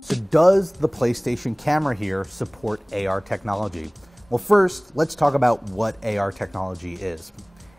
So does the PlayStation camera here support AR technology? Well, first, let's talk about what AR technology is.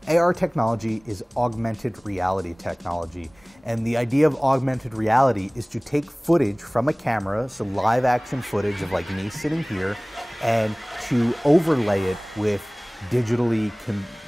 AR technology is augmented reality technology. And the idea of augmented reality is to take footage from a camera, so live action footage of like me sitting here, and to overlay it with digitally,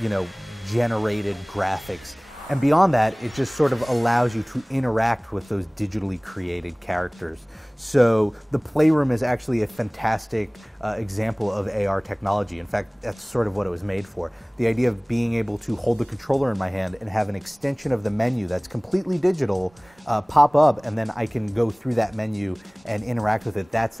you know, generated graphics. And beyond that, it just sort of allows you to interact with those digitally created characters. So the Playroom is actually a fantastic uh, example of AR technology. In fact, that's sort of what it was made for. The idea of being able to hold the controller in my hand and have an extension of the menu that's completely digital uh, pop up, and then I can go through that menu and interact with it. That's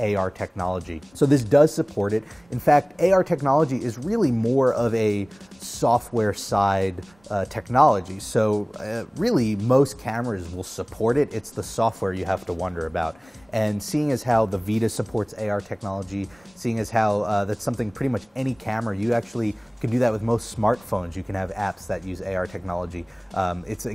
AR technology. So this does support it. In fact, AR technology is really more of a software side uh, technology. So uh, really, most cameras will support it. It's the software you have to wonder about. And seeing as how the Vita supports AR technology, seeing as how uh, that's something pretty much any camera, you actually can do that with most smartphones. You can have apps that use AR technology. Um, it's a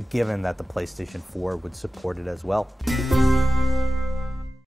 given that the PlayStation 4 would support it as well.